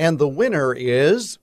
And the winner is.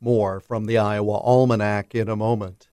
More from the Iowa Almanac in a moment.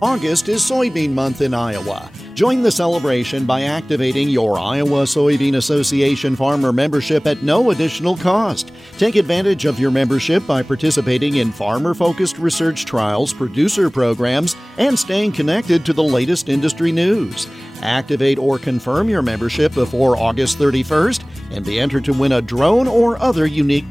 August is soybean month in Iowa. Join the celebration by activating your Iowa Soybean Association farmer membership at no additional cost. Take advantage of your membership by participating in farmer focused research trials, producer programs, and staying connected to the latest industry news. Activate or confirm your membership before August 31st and be entered to win a drone or other unique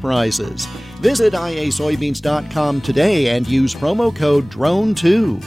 prizes. Visit iasoybeans.com today and use promo code DRONE2.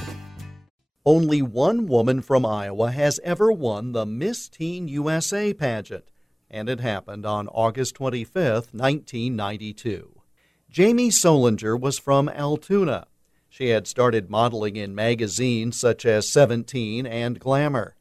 Only one woman from Iowa has ever won the Miss Teen USA pageant, and it happened on August 25, 1992. Jamie Solinger was from Altoona. She had started modeling in magazines such as Seventeen and Glamour.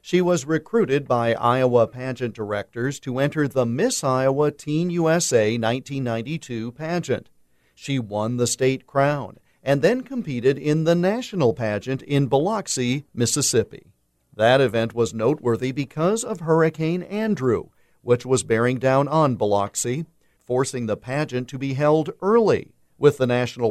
She was recruited by Iowa pageant directors to enter the Miss Iowa Teen USA 1992 pageant. She won the state crown and then competed in the national pageant in Biloxi, Mississippi. That event was noteworthy because of Hurricane Andrew, which was bearing down on Biloxi, forcing the pageant to be held early, with the national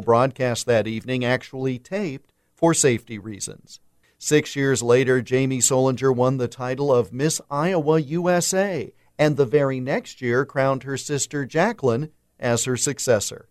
broadcast that evening actually taped for safety reasons. Six years later, Jamie Solinger won the title of Miss Iowa USA, and the very next year crowned her sister Jacqueline as her successor.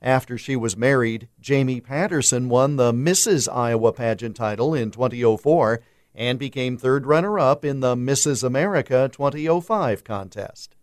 After she was married, Jamie Patterson won the Mrs. Iowa pageant title in 2004 and became third runner up in the Mrs. America 2005 contest.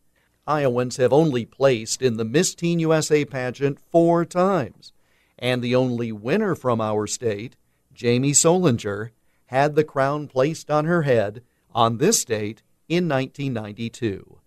Iowans have only placed in the Miss Teen USA pageant four times, and the only winner from our state, Jamie Solinger, had the crown placed on her head on this date in 1992.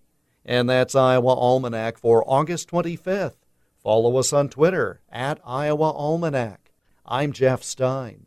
And that's Iowa Almanac for August 25th. Follow us on Twitter at Iowa Almanac. I'm Jeff Stein.